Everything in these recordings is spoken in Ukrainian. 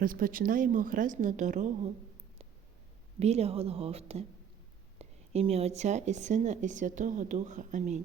Розпочинаємо хресну дорогу біля Голгофти. Ім'я Отця і Сина, і Святого Духа. Амінь.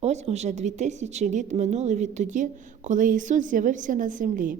Ось уже дві тисячі літ минуло відтоді, коли Ісус з'явився на землі.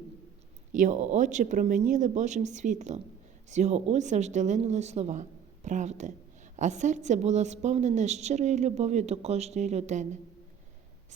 Його очі променіли Божим світлом, з його уст завжди линули слова правди, а серце було сповнене щирою любов'ю до кожної людини.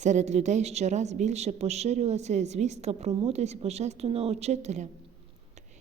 Серед людей щораз більше поширювалася звістка про мудрість Божественного Учителя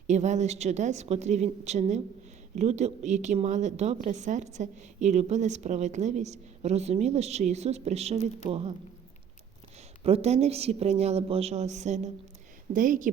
і велич чудес, котрі він чинив, люди, які мали добре серце і любили справедливість, розуміли, що Ісус прийшов від Бога. Проте не всі прийняли Божого Сина. Деякі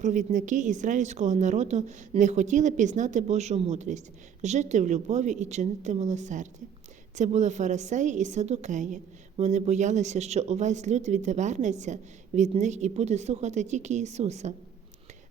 провідники ізраїльського народу не хотіли пізнати Божу мудрість, жити в любові і чинити милосердя. Це були фарисеї і садукеї. Вони боялися, що увесь люд відвернеться від них і буде слухати тільки Ісуса.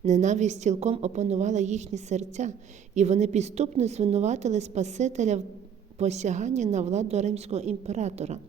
Ненависть цілком опанувала їхні серця, і вони підступно звинуватили Спасителя в посяганні на владу римського імператора.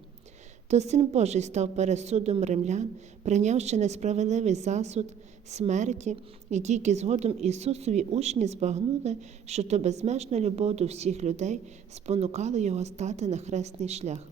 То син Божий став пересудом римлян, прийнявши несправедливий засуд смерті, і тільки згодом Ісусові учні збагнули, що то безмежна любов до всіх людей спонукала його стати на хресний шлях.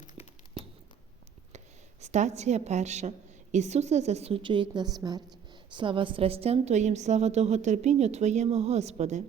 Стація перша. Ісуса засуджують на смерть. Слава страстям Твоїм, слава довготерпінню Твоєму, Господи.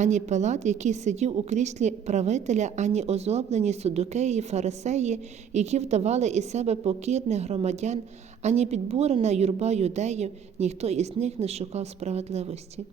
Ані Пилат, який сидів у кріслі правителя, ані озлоблені судукеї, фарисеї, які вдавали із себе покірних громадян, ані підбурена юрба юдеїв, ніхто із них не шукав справедливості.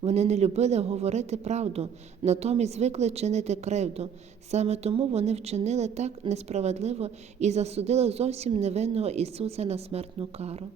Вони не любили говорити правду, натомість звикли чинити кривду. Саме тому вони вчинили так несправедливо і засудили зовсім невинного Ісуса на смертну кару.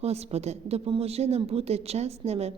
Господи, допоможи нам бути чесними,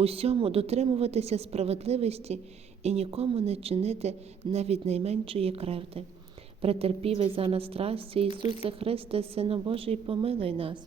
усьому дотримуватися справедливості і нікому не чинити навіть найменшої кривди. Претерпівий за нас страсті, Ісусе Христе, Сину Божий, помилуй нас.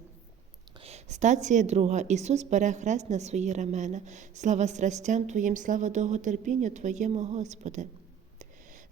Стація друга. Ісус бере хрест на свої рамена. Слава страстям Твоїм, слава довготерпінню Твоєму, Господи.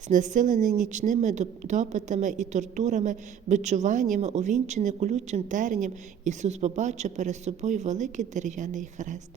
Знесилений нічними допитами і тортурами, бичуваннями, увінчений колючим терням, Ісус побачив перед собою великий дерев'яний хрест,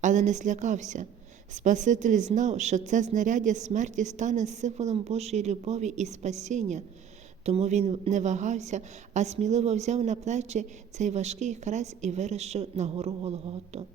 але не злякався. Спаситель знав, що це знаряддя смерті стане символом Божої любові і спасіння. Тому він не вагався, а сміливо взяв на плечі цей важкий хрест і вирішив на гору Голготу.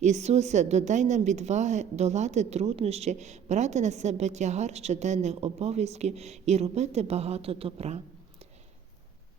Ісусе, додай нам відваги, долати труднощі, брати на себе тягар щоденних обов'язків і робити багато добра.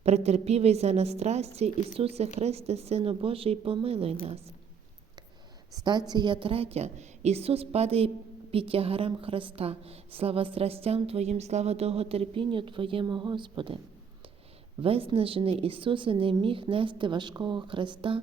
Претерпівий за нас страсті, Ісусе Христе, Сину Божий, помилуй нас. Стація третя. Ісус падає під тягарем Христа, слава страстям Твоїм, слава довготерпінню Твоєму, Господи. Виснажений Ісусе не міг нести важкого Христа.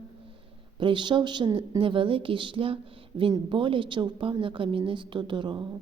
Прийшовши невеликий шлях, Він боляче впав на кам'янисту дорогу.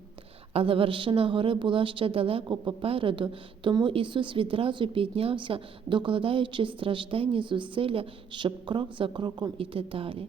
Але вершина гори була ще далеко попереду, тому Ісус відразу піднявся, докладаючи стражденні зусилля, щоб крок за кроком іти далі.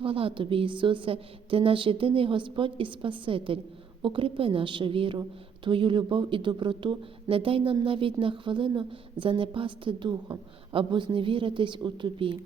Хвала тобі, Ісусе, Ти наш єдиний Господь і Спаситель, укріпи нашу віру, Твою любов і доброту, не дай нам навіть на хвилину занепасти духом або зневіритись у Тобі.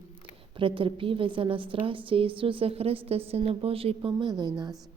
Претерпівий за нас страсті, Ісусе Христе, Сину Божий, помилуй нас.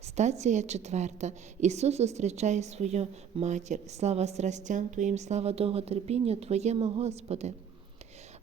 Стація четверта. Ісус зустрічає свою матір. Слава страстям Твоїм, слава довготерпінню Твоєму, Господи.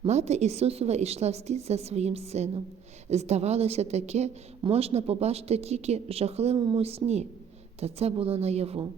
Мати Ісусова йшла вслід за своїм сином. Здавалося, таке можна побачити тільки в жахливому сні, та це було наяву.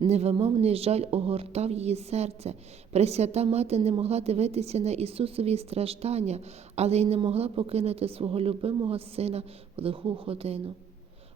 Невимовний жаль огортав її серце. Пресвята мати не могла дивитися на Ісусові страждання, але й не могла покинути свого любимого сина в лиху годину,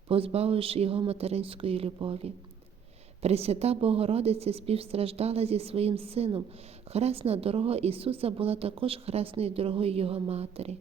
позбавивши його материнської любові. Пресвята Богородиця співстраждала зі своїм сином. Хресна дорога Ісуса була також хресною дорогою Його Матері.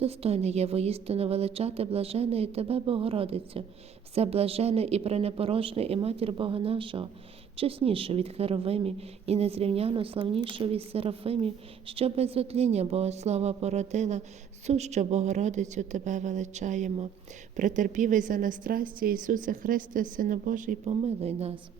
Достойно є воістину величати блаженою Тебе, Богородицю, все блажене і пренепорочне, і матір Бога нашого, чеснішу від Херовимів і незрівняно славнішу від Серафимів, що без отління Богослова породила, сущу Богородицю Тебе величаємо. Претерпівий за нас страсті, Ісусе Христе, Сину Божий, помилуй нас.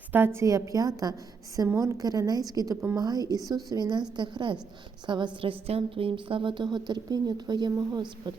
Стація п'ята. Симон Киренейський допомагає Ісусові нести хрест. Слава страстям Твоїм, слава довготерпінню Твоєму, Господи.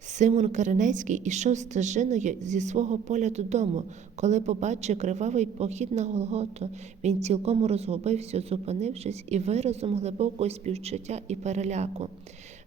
Симон Киренецький ішов стежиною зі свого поля додому. Коли побачив кривавий похід на Голготу, він цілком розгубився, зупинившись і виразом глибокого співчуття і переляку.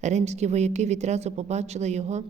Римські вояки відразу побачили його.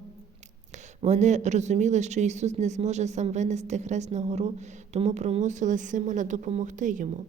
Вони розуміли, що Ісус не зможе сам винести хрест на гору, тому примусили Симона допомогти йому.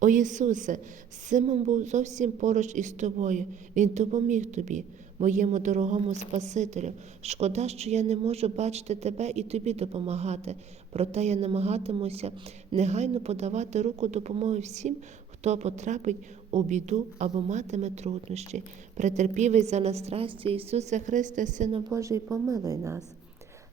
О Ісусе, Симон був зовсім поруч із тобою. Він допоміг тобі, моєму дорогому Спасителю. Шкода, що я не можу бачити тебе і тобі допомагати. Проте я намагатимуся негайно подавати руку допомоги всім, хто потрапить у біду або матиме труднощі. Претерпівий за нас страсті, Ісусе Христе, Сину Божий, помилуй нас.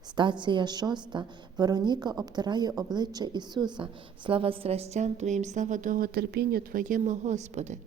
Стація шоста. Вероніка обтирає обличчя Ісуса. Слава страстям Твоїм, слава довготерпінню Твоєму, Господи.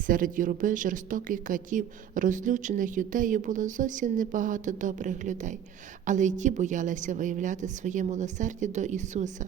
Серед юрби жорстоких катів, розлючених юдеїв було зовсім небагато добрих людей, але й ті боялися виявляти своє милосердя до Ісуса.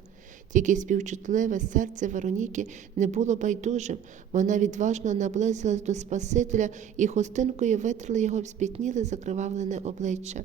Тільки співчутливе серце Вероніки не було байдужим, вона відважно наблизилась до Спасителя і хустинкою витерла його спітніле закривавлене обличчя.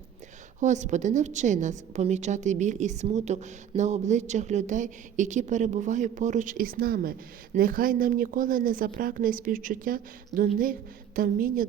Господи, навчи нас помічати біль і смуток на обличчях людей, які перебувають поруч із нами. Нехай нам ніколи не забракне співчуття до них та вміння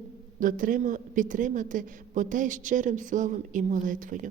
підтримати бодай щирим словом і молитвою.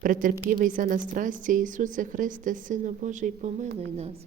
Претерпівий за нас страсті, Ісусе Христе, Сину Божий, помилуй нас.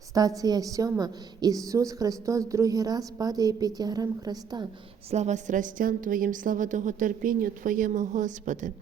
Стація сьома. Ісус Христос другий раз падає під тягрем Христа. Слава страстям Твоїм, слава довготерпінню Твоєму, Господи.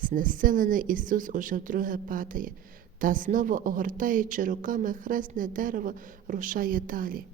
Знесилений Ісус уже вдруге падає, та знову, огортаючи руками хресне дерево, рушає далі.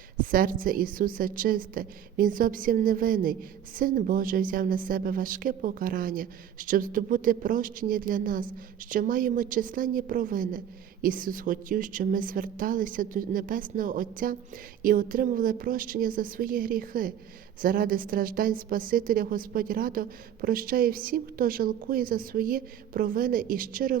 Серце Ісуса чисте, Він зовсім невинний. Син Божий взяв на себе важке покарання, щоб здобути прощення для нас, що маємо численні провини. Ісус хотів, щоб ми зверталися до Небесного Отця і отримували прощення за свої гріхи. Заради страждань Спасителя Господь радо прощає всім, хто жалкує за свої провини і щиро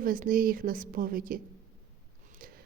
визнає їх на сповіді.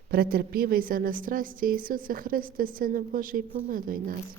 Претерпівий за нас страсті Ісусе Христе, Сину Божий, помилуй нас.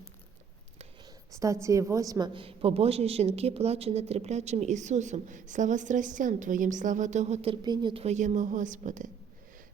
Стація восьма. Побожні жінки плачуть над терплячим Ісусом. Слава страстям Твоїм, слава довготерпінню Твоєму, Господи.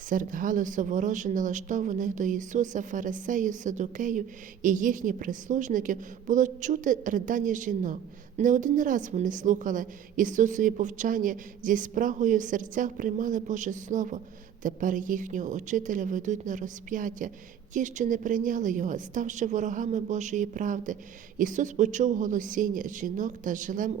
Серед галасу вороже налаштованих до Ісуса, фарисеїв, садукеїв і їхніх прислужників було чути ридання жінок. Не один раз вони слухали Ісусові повчання, зі спрагою в серцях приймали Боже Слово. Тепер їхнього учителя ведуть на розп'яття, ті, що не прийняли його, ставши ворогами Божої правди. Ісус почув голосіння жінок та жилем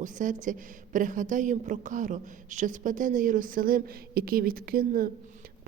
у серці, пригадав їм про кару, що спаде на Єрусалим, який відкинув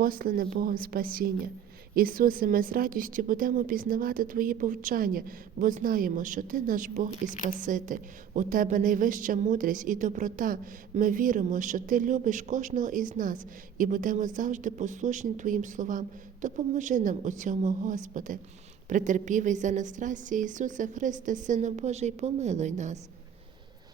послане Богом спасіння. Ісусе, ми з радістю будемо пізнавати Твої повчання, бо знаємо, що Ти наш Бог і Спаситель. У Тебе найвища мудрість і доброта. Ми віримо, що Ти любиш кожного із нас і будемо завжди послушні Твоїм словам. Допоможи нам у цьому, Господи. Претерпівий за нас страсті Ісусе Христе, Сину Божий, помилуй нас.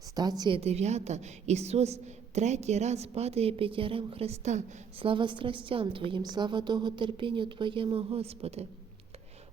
Стація дев'ята. Ісус третій раз падає під ярем Христа. Слава страстям Твоїм, слава довготерпінню Твоєму, Господи.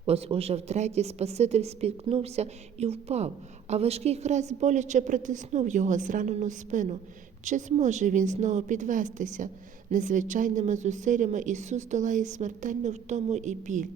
Ось уже втретє Спаситель спіткнувся і впав, а важкий хрест боляче притиснув його зранену спину. Чи зможе він знову підвестися? Незвичайними зусиллями Ісус долає смертельну втому і біль.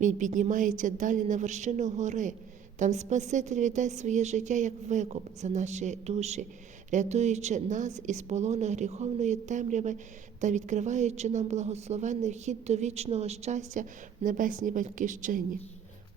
Він піднімається далі на вершину гори. Там Спаситель віддасть своє життя як викуп за наші душі, рятуючи нас із полону гріховної темряви та відкриваючи нам благословенний вхід до вічного щастя в небесній батьківщині.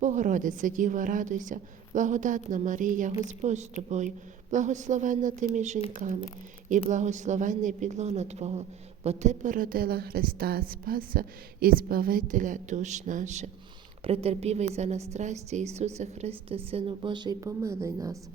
Богородице, Діва, радуйся, благодатна Марія, Господь з тобою, благословенна ти між жінками, і благословенний підлона Твого, бо Ти породила Христа, Спаса і Збавителя душ наших. Претерпівий за нас страсті, Ісусе Христе, Сину Божий, помилуй нас.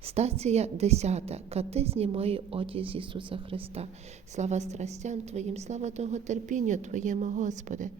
Стація 10. Кати знімає одязь Ісуса Христа. Слава страстям Твоїм, слава довготерпінню Твоєму, Господи.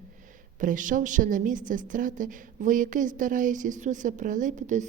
Прийшовши на місце страти, вояки здирають Ісуса прилипі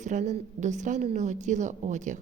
до зраненого тіла одяг.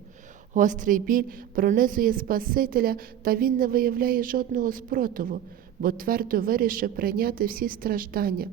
Гострий біль пронизує Спасителя, та він не виявляє жодного спротиву. бо твердо вирішив прийняти всі страждання.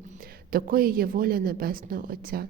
Такою є воля Небесного Отця.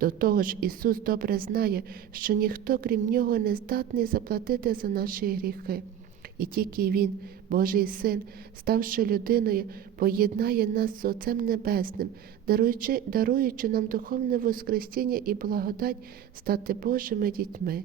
До того ж, Ісус добре знає, що ніхто, крім Нього, не здатний заплатити за наші гріхи. І тільки Він, Божий Син, ставши людиною, поєднає нас з Отцем Небесним, даруючи, даруючи нам духовне воскресіння і благодать стати Божими дітьми.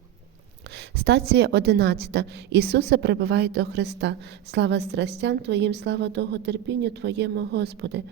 Стація 11. Ісуса прибиває до Христа. Слава страстям Твоїм, слава довготерпінню Твоєму, Господи.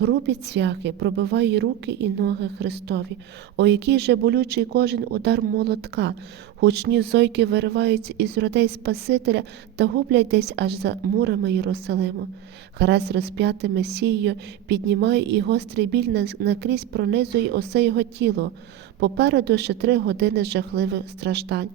Грубі цвяхи, пробивай руки і ноги Христові. О, який же болючий кожен удар молотка. Гучні зойки вириваються із родей Спасителя та гублять десь аж за мурами Єрусалиму. Хрест розп'ятий Месією піднімає і гострий біль накрізь пронизує усе його тіло. Попереду ще три години жахливих страждань.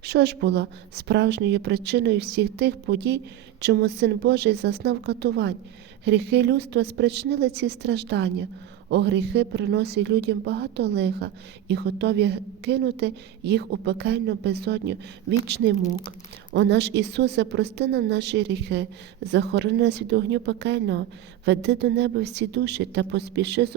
Що ж було справжньою причиною всіх тих подій, чому Син Божий зазнав катувань? Гріхи людства спричинили ці страждання. О, гріхи приносять людям багато лиха і готові кинути їх у пекельну безодню, вічний мук. О наш Ісусе, прости нам наші гріхи, захорони нас від огню пекельного, веди до неба всі душі та поспіши з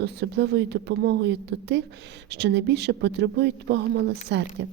особливою допомогою до тих, що найбільше потребують Твого милосердя.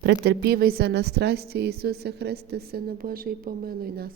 Претерпівий за нас страсті, Ісусе Христе, Сину Божий, помилуй нас.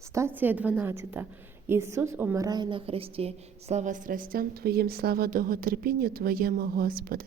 Стація 12. Ісус умирає на хресті. Слава страстям Твоїм, слава довготерпінню Твоєму, Господи.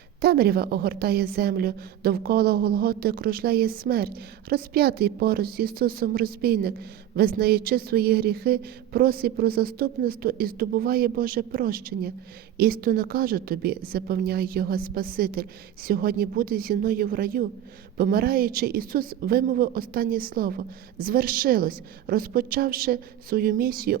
Темрява огортає землю, довкола Голготи кружляє смерть, розп'ятий поруч з Ісусом розбійник, визнаючи свої гріхи, просить про заступництво і здобуває Боже прощення. Істинно кажу тобі, запевняє його Спаситель, сьогодні буде зі мною в раю. Помираючи, Ісус вимовив останнє слово звершилось, розпочавши свою місію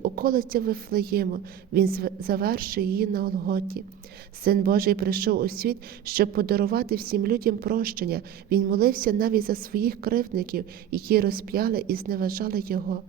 околиця Вифлеєму, Він завершив її на Голготі. Син Божий прийшов у світ, щоб подарувати всім людям прощення. Він молився навіть за своїх кривдників, які розп'яли і зневажали його.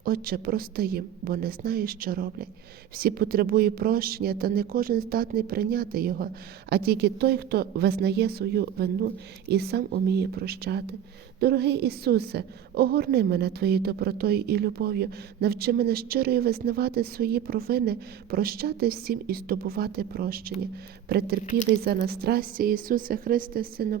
Отче, прости їм, бо не знають, що роблять. Всі потребують прощення, та не кожен здатний прийняти його, а тільки той, хто визнає свою вину і сам уміє прощати. Дорогий Ісусе, огорни мене Твоєю добротою і любов'ю, навчи мене щирою визнавати свої провини, прощати всім і здобувати прощення. Претерпівий за нас страсті, Ісусе Христе, Сина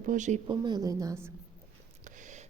Божий, помилуй нас.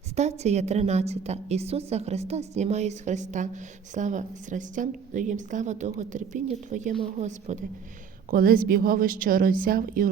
Стація 13. Ісуса Христа знімає з Христа. Слава страстям Твоїм, слава довготерпінню Твоєму, Господи. Коли збіговище роззяв і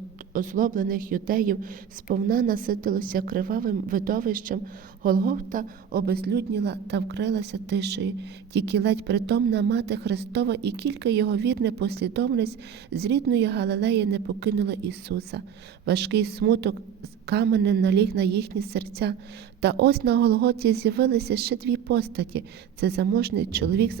озлоблених юдеїв сповна наситилося кривавим видовищем, Голгофта обезлюдніла та вкрилася тишею. Тільки ледь притомна мати Христова і кілька його вірних послідовниць з рідної Галилеї не покинули Ісуса. Важкий смуток каменем наліг на їхні серця. Та ось на Голготі з'явилися ще дві постаті. Це заможний чоловік з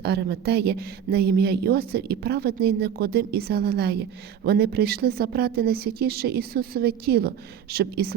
Ариметеї на ім'я Йосиф і праведний Никодим із Галилеї. Вони прийшли забрати найсвятіше Ісусове тіло, щоб із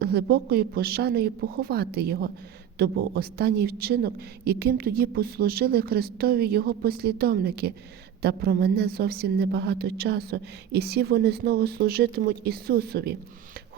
глибокою пошаною поховати його. То був останній вчинок, яким тоді послужили Христові його послідовники. Та про мене зовсім небагато часу, і всі вони знову служитимуть Ісусові.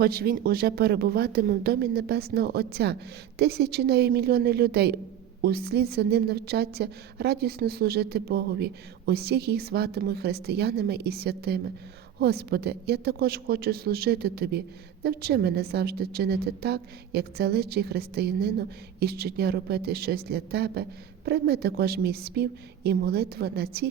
Хоч Він уже перебуватиме в домі Небесного Отця, тисячі навіть мільйони людей услід за ним навчаться радісно служити Богові, усіх їх зватимуть християнами і святими. Господи, я також хочу служити Тобі. Навчи мене завжди чинити так, як це личить християнину, і щодня робити щось для Тебе. Прийми також мій спів і молитва на цій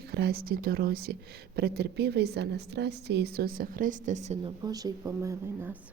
хресній дорозі. Претерпівий за нас страсті Ісуса Христе, Сину Божий, помилуй нас.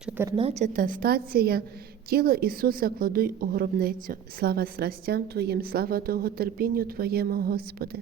14 стація. Тіло Ісуса кладуй у гробницю. Слава страстям Твоїм, слава довготерпінню Твоєму, Господи.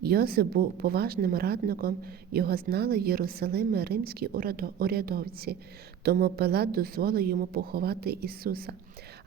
Йосип був поважним радником, його знали в Єрусалимі римські урядовці, тому Пилат дозволив йому поховати Ісуса.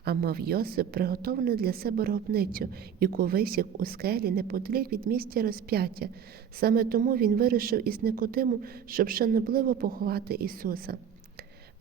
а мав Йосип приготовану для себе гробницю, яку висік у скелі неподалік від місця розп'яття. Саме тому він вирішив із Никодимом, щоб шанобливо поховати Ісуса.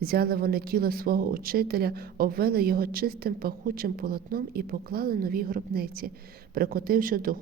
Взяли вони тіло свого учителя, обвели його чистим пахучим полотном і поклали нові гробниці, прикотивши до,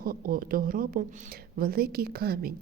гробу великий камінь.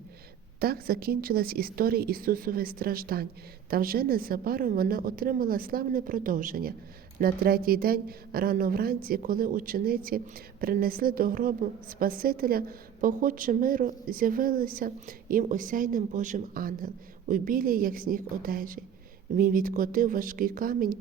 Так закінчилась історія Ісусових страждань, та вже незабаром вона отримала славне продовження. На третій день, рано вранці, коли учениці принесли до гробу Спасителя, похоче миру, з'явилися їм осяйним Божим ангел, у білій, як сніг одежі. Він відкотив важкий камінь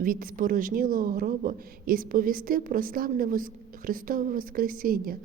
від спорожнілого гробу і сповістив про славне Христове Воскресіння.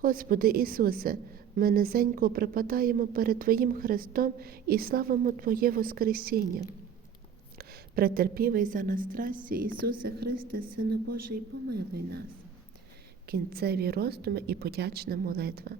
Господи Ісусе, ми низенько припадаємо перед Твоїм Христом і славимо Твоє Воскресіння. Претерпівий за нас страсті, Ісусе Христе, Сину Божий, помилуй нас. Кінцеві роздуми і подячна молитва.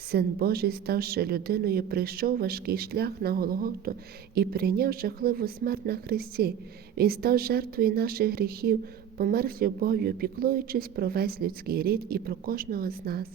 Син Божий, ставши людиною, прийшов важкий шлях на Голготу і прийняв жахливу смерть на Христі. Він став жертвою наших гріхів, помер з любов'ю, піклуючись про весь людський рід і про кожного з нас.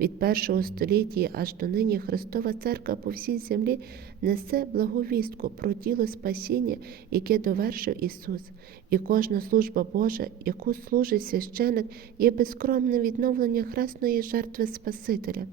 Від першого століття аж до нині Христова Церква по всій землі несе благовістку про діло спасіння, яке довершив Ісус. І кожна служба Божа, яку служить священик, є безкромне відновлення хресної жертви Спасителя.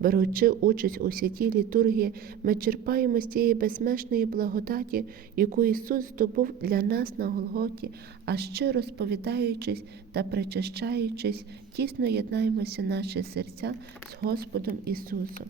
Беручи участь у святій літургії, ми черпаємо з тієї безмежної благодаті, яку Ісус здобув для нас на Голготі, а щиро сповідаючись та причащаючись, тісно єднаємося наші серця з Господом Ісусом.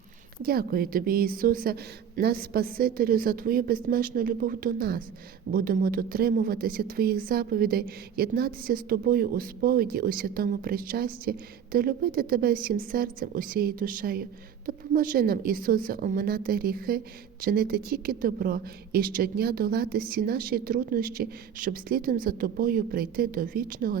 Дякую тобі, Ісусе, нас Спасителю, за Твою безмежну любов до нас. Будемо дотримуватися Твоїх заповідей, єднатися з Тобою у сповіді, у святому причасті та любити Тебе всім серцем, усією душею. Допоможи нам, Ісусе, оминати гріхи, чинити тільки добро і щодня долати всі наші труднощі, щоб слідом за Тобою прийти до вічного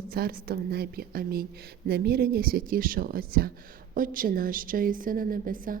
царства в небі. Амінь. Намірення святішого Отця. Отче наш, що єси на небеса,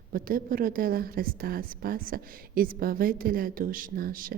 бо Ти породила Христа Спаса і Збавителя душ наших.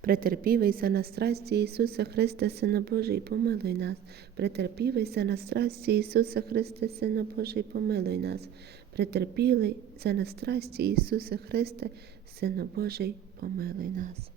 Претерпівий за нас страсті Ісуса Христа, Сина Божий, помилуй нас. Претерпівий за нас страсті Ісуса Христа, Сина Божий, помилуй нас. Претерпілий за нас страсті Ісуса Христа, Сина Божий, помилуй нас.